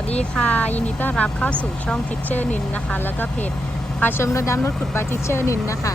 วัสดีค่ะ ยินดีต้อนรับเข้าสู่ช่องทิ c เ e อร์นินนะคะ แล้วก็เพจพาชมรถดำรถขุดบายทิ c เ e อร์นินนะคะ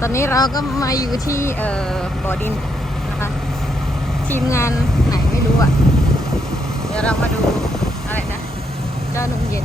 ตอนนี้เราก็มาอยู่ที่เอ่อบ่อดินนะคะ ทีมงานไหนไม่รู้อะ เดี๋ยวเรามาดูอะไรนะ เจ้านมเย็น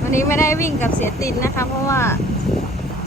วันนี้ไม่ได้วิ่งกับเสียตินนะคะ เพราะว่า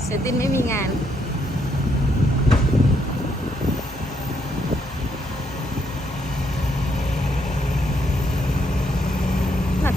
เสียตินไม่มีงาน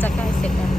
จะใกล้เสร็จแล้ว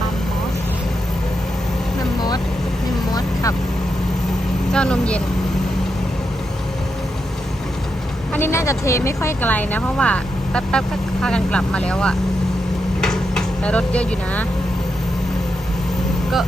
บัมมอสแมมมอสแมับ เจ้านมเย็น อันนี้น่าจะเทไม่ค่อยไกลนะ เพราะว่าแป๊บๆก็พากันกลับมาแล้วอะแต่รถเยอะอยู่นะ ก็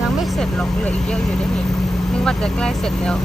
ยังไม่เสร็จหรอกเหลืออีกเยอะอยู่ได้นี่นึกว่าจะใกล้เสร็จแล้ว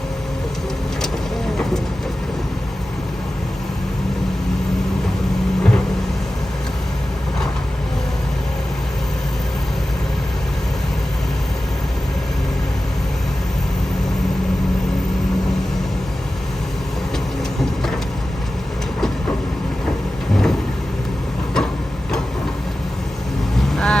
ใช่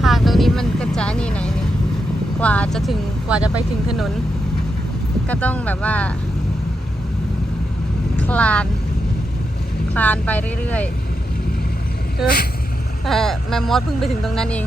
ทางตรงนี้มันกระจายนี่ไหนเนี่ยกว่าจะถึง กว่าจะไปถึงถนน ก็ต้องแบบว่า คลาน คลานไปเรื่อยๆเออแต่แมมมอสเพิ่งไปถึงตรงนั้นเอง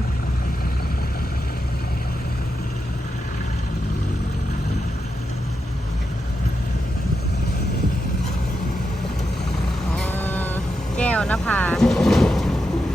แก้วนภา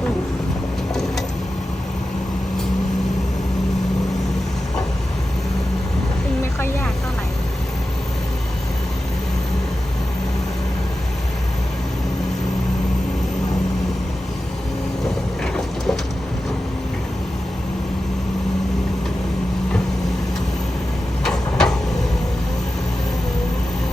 อู้ซึ่งไม่ค่อยยากเท่าไหร่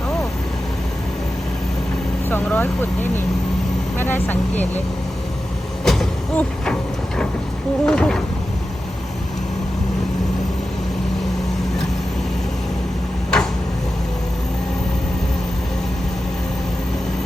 โอ้ ส อยขุดนี่นี่ ไม่ได้สังเกตเลยอู้อู้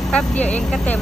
แป๊บเดียวเองก็เต็ม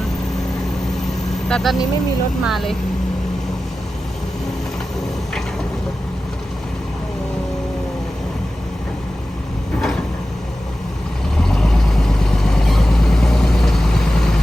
แต่ตอนนี้ไม่มีรถมาเลย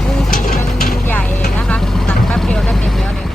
มุ้งสีมันใหญ่นะคะตัดแป๊บเดียวได้เต็มแล้วเนี่ย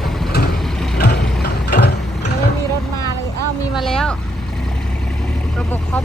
ยังไม่มีรถมาเลย อ้าว มีมาแล้ว ระบครบ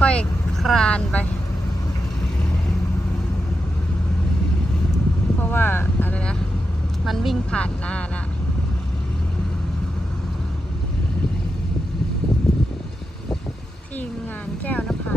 ค่อยๆคลานไป เพราะว่าอะไรนะ มันวิ่งผ่านหน้านะทีมงานแก้วนภา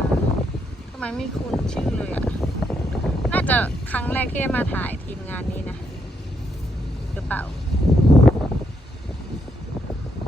ทำไมไม่คุ้นชื่อเลยอะ่ะ น่า จะครั้งแรกที่ได้มาถ่ายทีมงานนี้นะ หรือเปล่า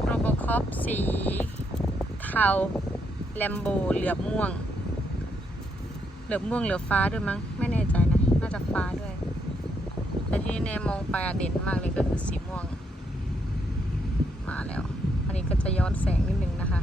โรบคอปสีเทาแลมโบเหลือบม่วง เหลือบม่วงเหลือฟ้าด้วยมั้ง ไม่แน่ใจนะ น่าจะฟ้าด้วย แต่ที่แน่มองไปเด่นมากเลยก็คือสีม่วง มาแล้ว อันนี้ก็จะย้อนแสงนิดนึงนะคะ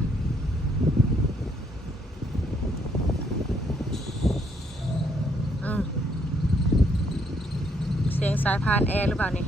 สียงสายพานแอร์หรือเปล่านี่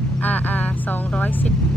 FRR 210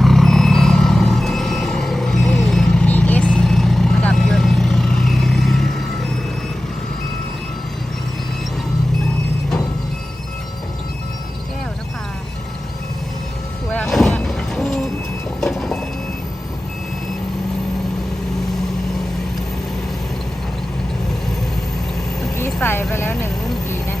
ใส่ไปแล้วหนึ่งรุ่นกี่นะ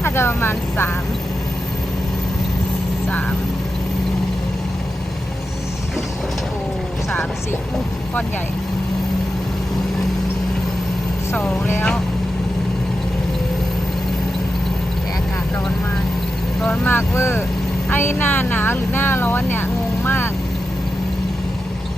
น่าจะประมาณสามสามโอ้สามสี่ก้อนใหญ่สองแล้ว แต่อากาศร้อนมาก ร้อนมากเวอร์ ไอหน้าหนาวหรือหน้าร้อนเนี่ย งงมาก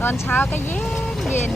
ตอนเช้าก็เย็นเย็น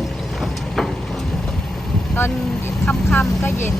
ตอนค่ำๆก็เย็น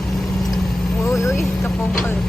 อ้ยอุ้ยกระโปรงเปิด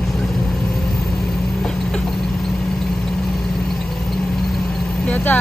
เดี๋ยวจะ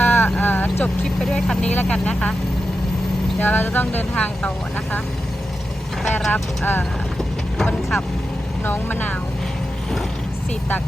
จบคลิปไปด้วยคันนี้แล้วกันนะคะ เดี๋ยวเราจะต้องเดินทางต่อนะคะ ไปรับคนขับน้องมะนาวสีตัก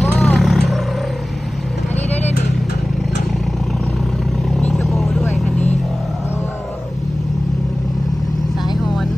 โอ้ อันนี้ด้วยด้วยดิมีเทอร์โบด้วยคันนี้ โอ้ สายโหน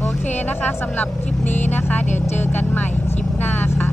โอเคนะคะสำหรับคลิปนี้นะคะ เดี๋ยวเจอกันใหม่คลิปหน้าค่ะ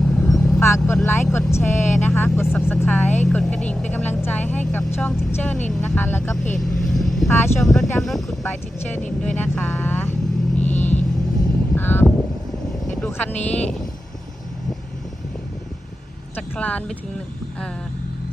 ฝากกด ไลค์ กดแชร์นะคะ กด subscribe กดกระดิ่งเป็นกำลังใจให้กับช่อง Teacher นินนะคะ แล้วก็เพจพาชมรถดำรถขุดบาย Teacher นินด้วยนะคะ นี่เอาเดี๋ยวดูคันนี้ จะคลานไปถึงหนึ่งเอ่อ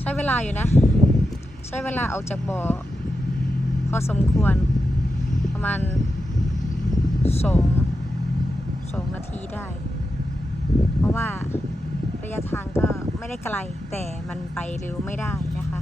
ใช้เวลาอยู่นะ ใช้เวลาออกจากบ่อ พอสมควรประมาณสองสองนาทีได้ เพราะว่า ระยะทางก็ไม่ได้ไกล แต่มันไปเร็วไม่ได้นะคะ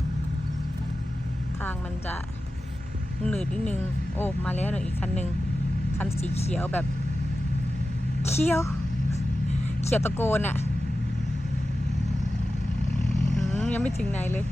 ทางมันจะหนืดนิดนึง โอ้มาแล้วหนึ่งอีกคันหนึ่งคันสีเขียวแบบ เขียว เขียวตะโกนอะอืมยังไม่ถึงไหนเลย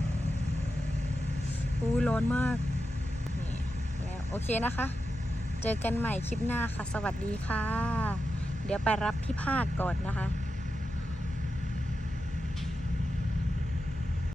อู้ร้อนมากนี่แล้วโอเคนะคะ เจอกันใหม่คลิปหน้าค่ะ สวัสดีค่ะ เดี๋ยวไปรับพี่ภาคก่อนนะคะ